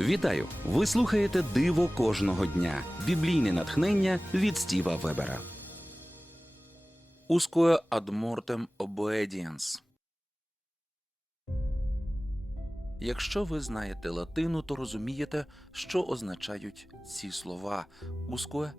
Вітаю! Ви слухаєте Диво кожного дня. Біблійне натхнення від Стіва Вебера. Ускоe ad mortem. Якщо ви знаєте латину, то розумієте, що означають ці слова Ускоe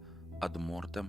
ad mortem.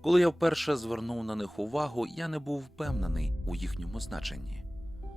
Коли я вперше звернув на них увагу, я не був впевнений у їхньому значенні.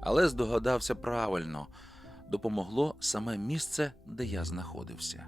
Але здогадався правильно допомогло саме місце, де я знаходився.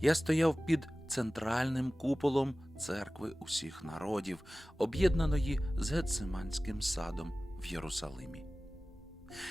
Я стояв під центральним куполом церкви усіх народів, об'єднаної з Гециманським садом в Єрусалимі.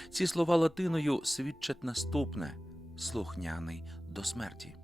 Ці слова латиною свідчать наступне слухняний до смерті.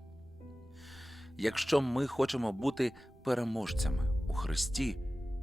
Якщо ми хочемо бути переможцями у Христі,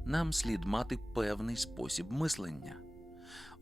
нам слід мати певний спосіб мислення.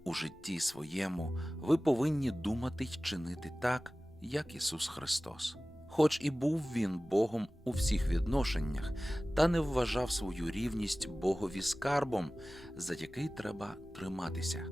У житті своєму ви повинні думати й чинити так, як Ісус Христос. Хоч і був Він Богом у всіх відношеннях, та не вважав свою рівність Богові скарбом, за який треба триматися.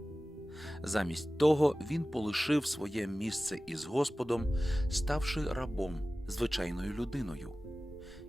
Замість того він полишив своє місце із Господом, ставши рабом, звичайною людиною,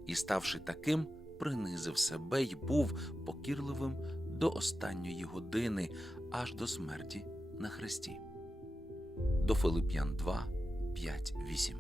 і, ставши таким, принизив себе й був покірливим до останньої години, аж до смерті на хресті. До Филип'ян 2, 5, 8.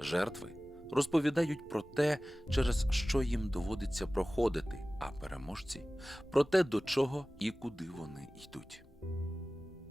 Жертви розповідають про те, через що їм доводиться проходити, а переможці про те, до чого і куди вони йдуть.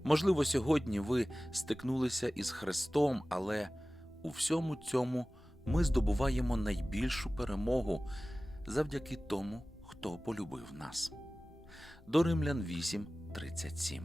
Можливо, сьогодні ви стикнулися із Христом, але у всьому цьому ми здобуваємо найбільшу перемогу завдяки тому, хто полюбив нас. До Римлян 8, 37.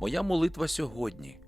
Моя молитва сьогодні.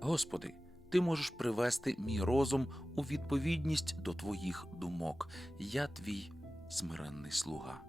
Господи, Ти можеш привести мій розум у відповідність до Твоїх думок. Я твій смиренний слуга.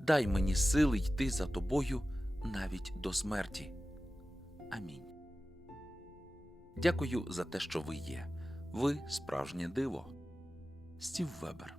Дай мені сили йти за тобою навіть до смерті. Амінь. Дякую за те, що ви є. Ви справжнє диво. Стів Вебер